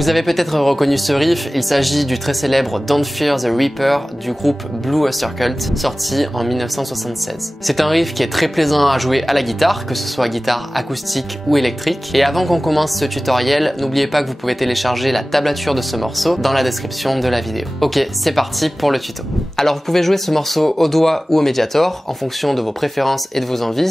Vous avez peut-être reconnu ce riff, il s'agit du très célèbre Don't Fear the Reaper du groupe Blue Oyster Cult, sorti en 1976. C'est un riff qui est très plaisant à jouer à la guitare, que ce soit guitare acoustique ou électrique. Et avant qu'on commence ce tutoriel, n'oubliez pas que vous pouvez télécharger la tablature de ce morceau dans la description de la vidéo. Ok, c'est parti pour le tuto. Alors vous pouvez jouer ce morceau au doigt ou au médiator, en fonction de vos préférences et de vos envies,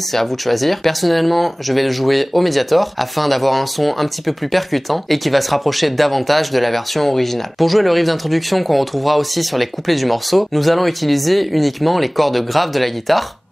c'est à vous de choisir. Personnellement, je vais le jouer au médiator, afin d'avoir un son un petit peu plus percutant et qui va se rapprocher davantage de la version originale. Pour jouer le riff d'introduction qu'on retrouvera aussi sur les couplets du morceau, nous allons utiliser uniquement les cordes graves de la guitare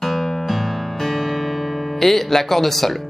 et la corde sol.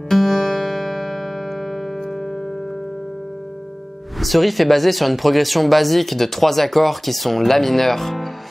Ce riff est basé sur une progression basique de trois accords qui sont La mineur,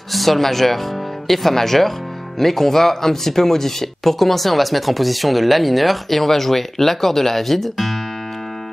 Sol majeur et Fa majeur, mais qu'on va un petit peu modifier. Pour commencer, on va se mettre en position de La mineur et on va jouer l'accord de La vide,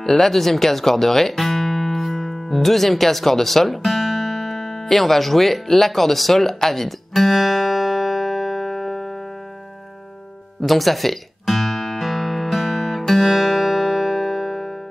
la deuxième case corde Ré, deuxième case corde sol, et on va jouer l'accord de sol à vide. Donc ça fait.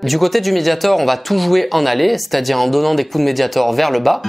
Du côté du médiator, on va tout jouer en aller, c'est-à-dire en donnant des coups de médiator vers le bas,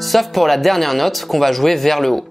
sauf pour la dernière note qu'on va jouer vers le haut.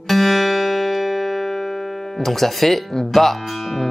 Donc ça fait bas,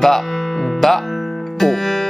bas, bas, haut.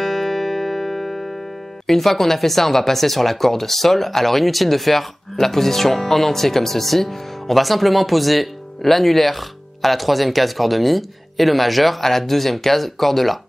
Une fois qu'on a fait ça, on va passer sur la corde Sol. Alors inutile de faire la position en entier comme ceci. On va simplement poser l'annulaire à la troisième case corde Mi et le majeur à la deuxième case corde La.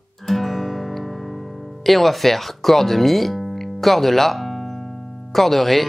Et on va faire corde Mi, corde La, corde Ré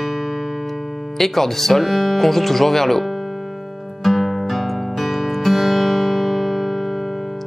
et corde Sol qu'on joue toujours vers le haut.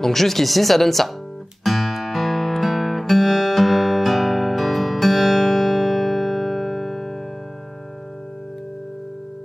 Donc jusqu'ici, ça donne ça.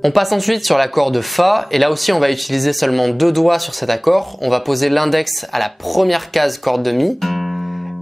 On passe ensuite sur l'accord de Fa, et là aussi on va utiliser seulement deux doigts sur cet accord. On va poser l'index à la première case corde de Mi,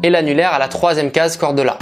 et l'annulaire à la troisième case corde de La.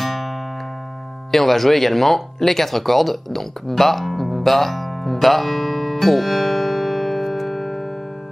Et on va jouer également les quatre cordes, donc Ba, Ba, Ba, Haut.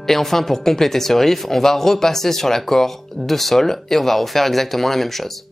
Et enfin pour compléter ce riff, on va repasser sur l'accord de Sol, et on va refaire exactement la même chose.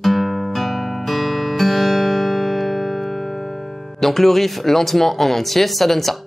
Donc le riff lentement en entier, ça donne ça.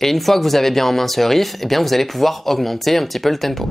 Et une fois que vous avez bien en main ce riff, eh bien vous allez pouvoir augmenter un petit peu le tempo.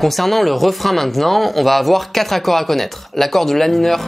Concernant le refrain maintenant, on va avoir quatre accords à connaître. L'accord de La mineur,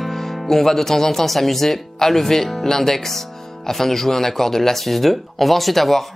où on va de temps en temps s'amuser à lever l'index afin de jouer un accord de La sus 2. On va ensuite avoir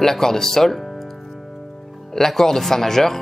l'accord de Sol, l'accord de Fa majeur,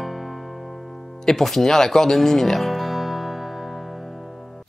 et pour finir l'accord de Mi mineur.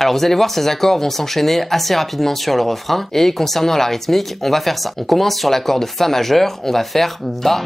Alors vous allez voir, ces accords vont s'enchaîner assez rapidement sur le refrain. Et concernant la rythmique, on va faire ça. On commence sur l'accord de Fa majeur, on va faire Ba,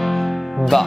Ba.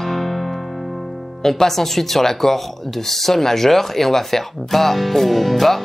On passe ensuite sur l'accord de Sol majeur et on va faire Ba, O, Ba.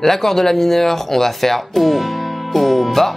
L'accord de La mineur, on va faire O, O, Ba.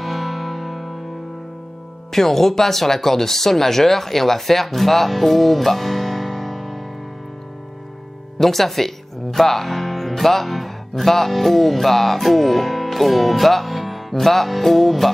Puis on repasse sur l'accord de Sol majeur et on va faire Ba, O, Ba. Donc ça fait Ba, Ba, Ba, O, Ba, O, O, Ba, Ba, O, Ba.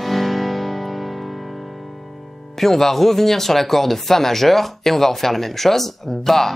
Puis on va revenir sur l'accord de Fa majeur et on va refaire la même chose. Ba,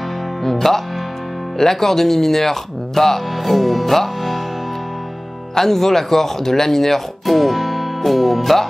Ba. L'accord de Mi mineur, Ba, O, Ba. À nouveau l'accord de La mineur, O, O, Ba.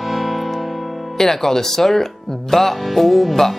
Et l'accord de Sol, Ba, O, Ba.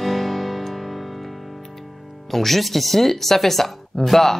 Donc jusqu'ici, ça fait ça. Ba,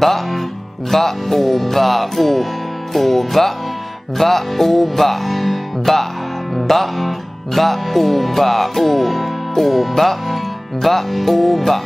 Ba, Ba, O, Ba, O, O, Ba, Ba, O, Ba, Ba, Ba, Ba, O, Ba, O, O, Ba, Ba, O, Ba.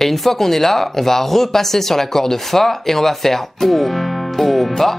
Et une fois qu'on est là, on va repasser sur l'accord de Fa et on va faire O, O, Ba,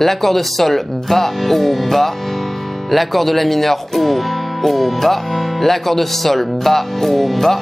l'accord de Sol, Ba, O, Ba, l'accord de La mineur, O, O, Ba, l'accord de Sol, Ba, O, Ba,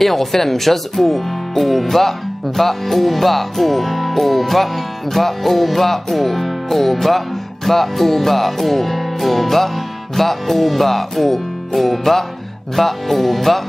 et on refait la même chose, O, O, Ba, Ba, O, Ba, O, O, Ba, Ba, O, Ba, O, O, Ba, Ba, O, Ba, O, O, Ba, bas, haut, bas, haut, haut, bas, bas, haut, bas.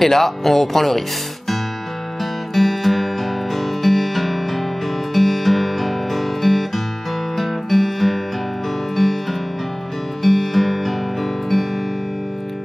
Et là, on reprend le riff.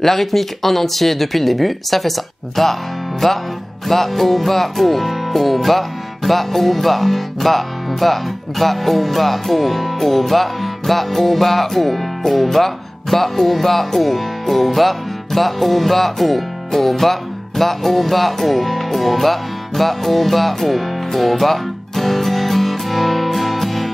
La rythmique en entier depuis le début, ça fait ça. Bas, bas, bas, haut, bas, haut, haut, bas, bas, haut, bas, bas, bas, bas, haut, bas, haut, haut, bas, bas, haut, bas, haut, haut, bas, bas, haut, bas, haut, haut, bas, bas, haut, bas, haut, haut, bas, bas, haut, bas, haut, haut, bas, bas, haut, bas.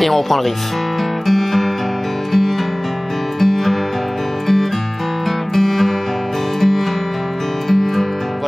Et on reprend le riff.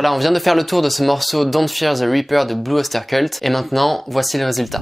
Voilà, on vient de faire le tour de ce morceau Don't Fear the Reaper de Blue Oyster Cult, et maintenant, voici le résultat.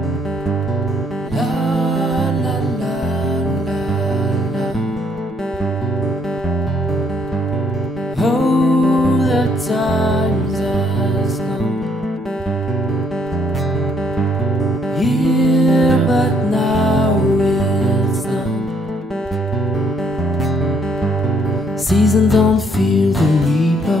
Season don't feel the reaper.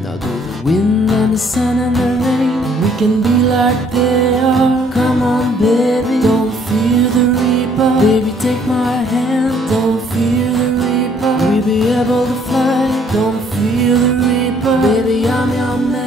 Now do the wind and the sun and the rain. We can be like they are. Come on, baby. Don't fear the reaper. Baby, take my hand. Don't fear the reaper. We'll be able to fly. Don't fear the reaper. Baby, I'm your man.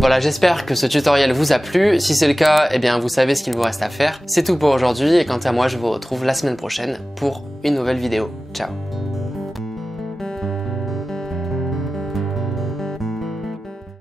Voilà, j'espère que ce tutoriel vous a plu. Si c'est le cas, eh bien vous savez ce qu'il vous reste à faire. C'est tout pour aujourd'hui et quant à moi, je vous retrouve la semaine prochaine pour une nouvelle vidéo. Ciao